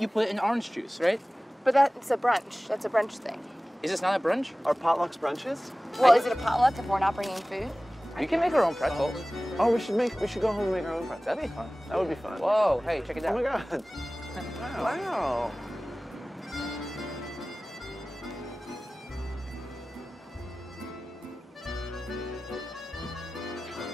you put it in orange juice, right? But that's a brunch. That's a brunch thing. Is this not a brunch? Are potlucks brunches? Well, is it a potluck if we're not bringing food? We can make our own pretzels. Oh, we should make. We should go home and make our own pretzels. That'd be fun. That would be fun. Whoa, hey, check it oh out. Oh my god. Wow! Wow.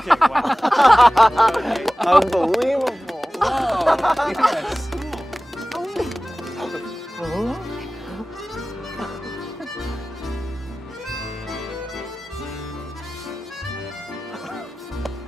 Okay, wow. Okay. Unbelievable. Whoa, yes.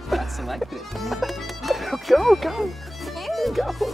That's selected. Go, go, go.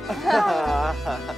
wow.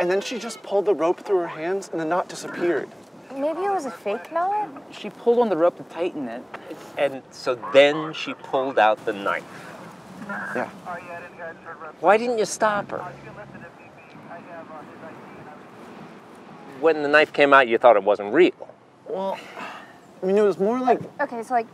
And then she just pulled the rope through her hands and the knot disappeared. Maybe it was a fake knot? She pulled on the rope to tighten it. And so then she pulled out the knife. Yeah. Why didn't you stop her? When the knife came out, you thought it wasn't real. Well, I mean, it was more like Okay, so like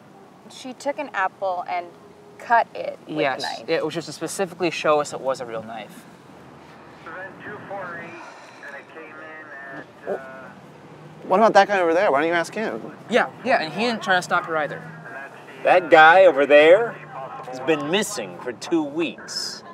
she took an apple and cut it with yes, a knife. Yes, it was just to specifically show us it was a real knife. What about that guy over there? Why don't you ask him? Yeah, yeah, and he didn't try to stop her either. That guy over there has been missing for two weeks.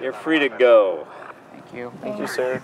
You're free to go. Thank you. Thank you, sir.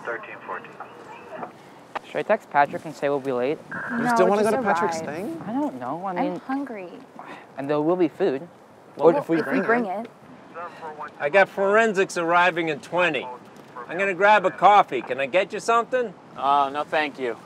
Should I text Patrick and say we'll be late? You No, still want to go just to Patrick's thing? I don't know. I I'm hungry. and there will be food. Well, Well, if we bring, bring it. it. I got forensics arriving in 20. I'm gonna grab a coffee. Can I get you something? Oh, no, thank you.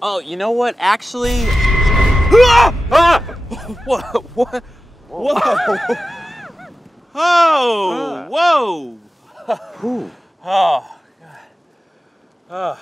Oh, you know what? Actually. Ah! What? What? Whoa! Oh! Whoa! Ooh. Oh, God.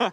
Oh.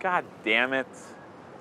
God damn it.